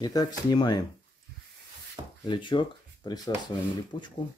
Итак, снимаем лючок, присасываем липучку.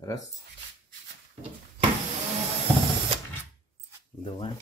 Раз. Два.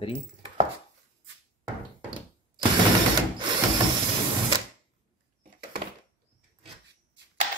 Три.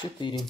Четыре.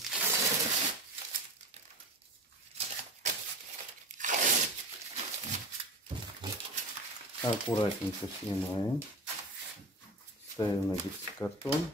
Аккуратненько снимаем. Ставим на гипсокартон.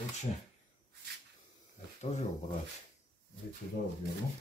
Лучше это тоже убрать. И туда уберу.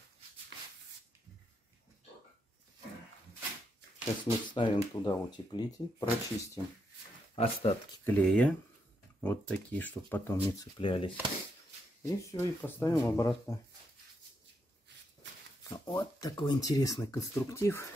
Сейчас мы ставим туда утеплитель, прочистим остатки клея. Вот такие, чтобы потом не цеплялись. И все, и поставим обратно. Вот такой интересный конструктив.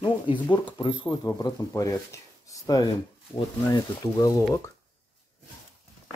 Ну и сборка происходит в обратном порядке. Ставим вот на этот уголок.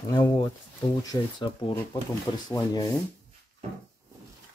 Вот, получается опору. Потом прислоняем.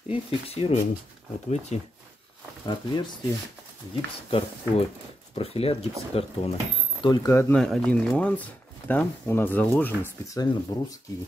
И фиксируем вот в эти отверстия гипсокартона. В профиля от гипсокартона. Только одна, один нюанс. Там у нас заложены специально бруски.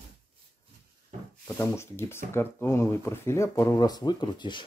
Потому что гипсокартоновые профиля пару раз выкрутишь.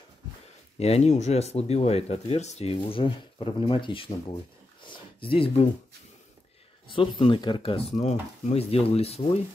И они уже ослабевают отверстие. И уже проблематично будет. Здесь был собственный каркас. Но мы сделали свой.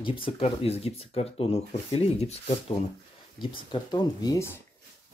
Гипсокар... Из гипсокартоновых профилей и гипсокартона. Гипсокартон весь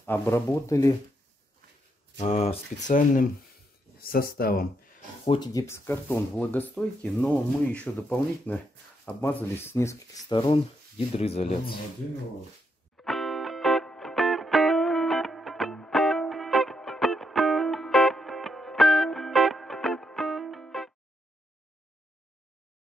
обработали э, специальным составом. Хоть гипсокартон влагостойкий, но мы еще дополнительно обмазались с нескольких сторон гидроизоляцией. Ну,